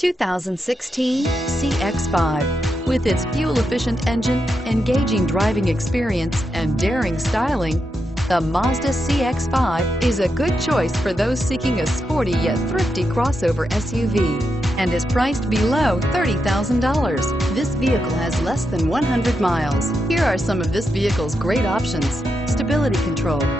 2016 CX-5. With its fuel-efficient engine, engaging driving experience, and daring styling, the Mazda CX-5 is a good choice for those seeking a sporty yet thrifty crossover SUV and is priced below $30,000. This vehicle has less than 100 miles. Here are some of this vehicle's great options. Stability control,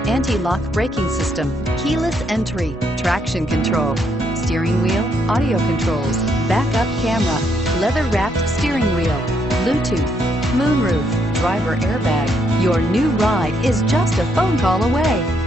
anti-lock braking system, keyless entry, traction control, steering wheel, audio controls, backup camera, leather-wrapped steering wheel, Bluetooth, moonroof, driver airbag. Your new ride is just a phone call away.